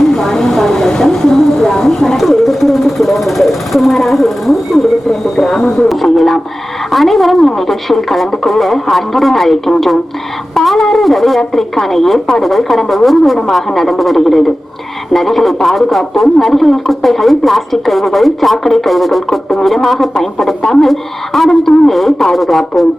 கிராமம் வாணியம்பாடி வட்டம் சிம்மு கிராமம் கணக்கு எழுபத்தி ரெண்டு கிலோமீட்டர். சுமாராக நூற்றி இருபத்தி ரெண்டு கிராமங்கள் செய்யலாம். அனைவரும் இந்நிகழ்ச்சியில் கலந்து கொள்ள அன்புடன் அழைக்கின்றோம். பாலாறு ரத யாத்திரைக்கான ஏற்பாடுகள் கடந்த ஒரு வருடமாக நடந்து வருகிறது. நதிகளை பாதுகாப்போம். நதிகளில் குப்பைகள் பிளாஸ்டிக் கழிவுகள் சாக்கடை கழிவுகள் கொட்டும் இடமாக பயன்படுத்தாமல் அதன் தூய்மையை பாதுகாப்போம்.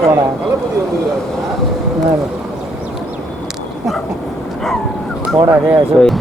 போடா போடா டே அசோக்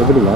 எப்படிங்க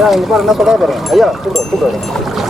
ஐயா இங்கே பாரு என்ன சொல்கிறா பாரு ஐயா கூப்பிட்டு கூப்பிட்டு வரேன்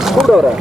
கூப்பிட்டு வரேன்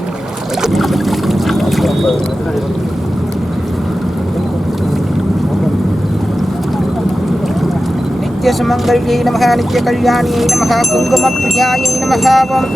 நித்யசுமங்கல்யை நம நித்ய கல்யாணியை நம குங்கும பிரியாயை நமகாவம்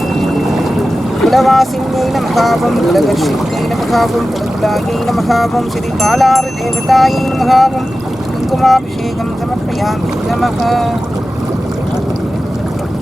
குலவாசின்யை நமகாவம் குலதர்ஷின்யை நமகாவம் குலகுலாயை நமகாவம் ஸ்ரீ பாலாறு தேவதாயை நமகாவம் குங்குமாபிஷேகம் சமர்ப்பயாமி நமக.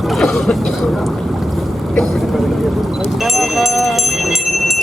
Thank you.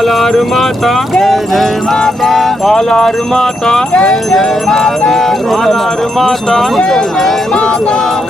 பாலாறு மாதா. பாலாறு மாதா. பாலாறு மாதா. பாலாறு மாதா.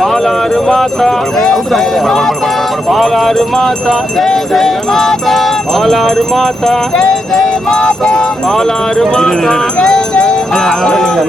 பாலாறு மாதா. பாலாறு மாதா. பாலாறு மாதா.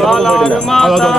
பாலாறு மாதா.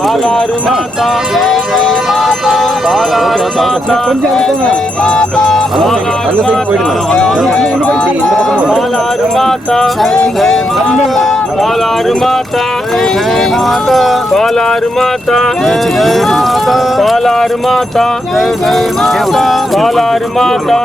பாலாறு மாதா. பாலாறு மாதா அந்த சைடு போயிடுங்க பாலாறு மாதா பாலாறு மாதா பாலாறு மாதா பாலாறு மாதா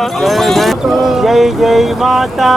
ஜெய் ஜெய் மாதா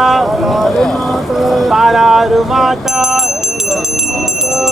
பாலாறு மாதா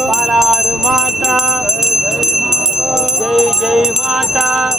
பாலாறு மாதா જય માતા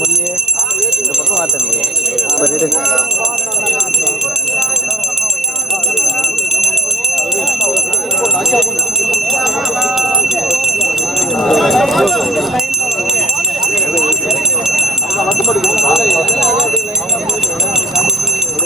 முடியலையே இந்த பக்கம் வார்த்தை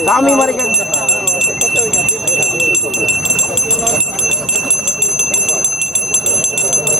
சாமி மறைக்க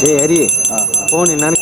ஏ ஹரி போன் என்னன்னு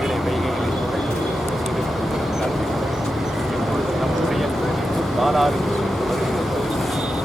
வைகிற வைகைகளை இப்பொழுது நம்முடைய பாலாறு வருகிறது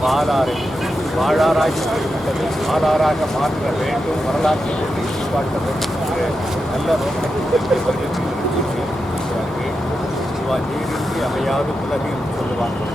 பாலாறு வாழாராய் விட்டதை ஆளாராக மாற்ற வேண்டும். வரலாற்றை எழுதி காட்ட வேண்டும் என்று நல்ல நோக்கத்தில் சிவாஜி உலகில் சொல்லுவார்கள்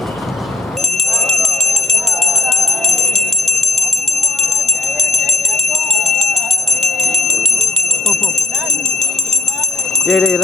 டேய்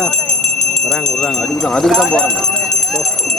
வராங்க விட்றாங்க அதுக்கு தான் அதுக்கு தான் போகிறாங்க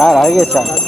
Claro, ahí está.